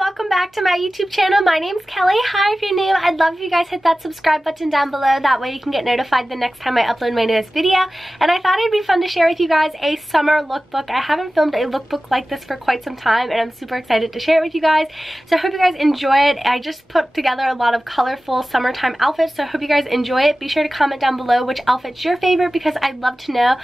welcome back to my YouTube channel. My name's Kelly. Hi, if you're new, I'd love if you guys hit that subscribe button down below. That way you can get notified the next time I upload my newest video. And I thought it'd be fun to share with you guys a summer lookbook. I haven't filmed a lookbook like this for quite some time and I'm super excited to share it with you guys. So I hope you guys enjoy it. I just put together a lot of colorful summertime outfits, so I hope you guys enjoy it. Be sure to comment down below which outfit's your favorite because I'd love to know.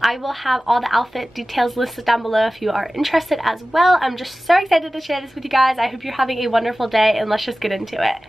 I will have all the outfit details listed down below if you are interested as well. I'm just so excited to share this with you guys. I hope you're having a wonderful day and let's just get into it.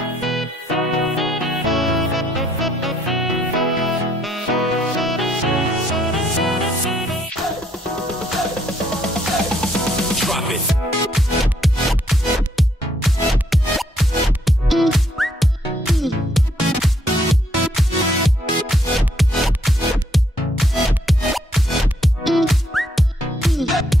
Hope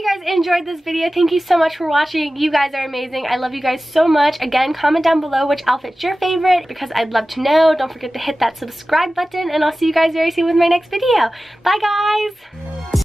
you guys enjoyed this video. Thank you so much for watching. You guys are amazing. I love you guys so much. Again, comment down below which outfit's your favorite because I'd love to know. Don't forget to hit that subscribe button and I'll see you guys very soon with my next video. Bye guys!